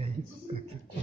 yaherukaga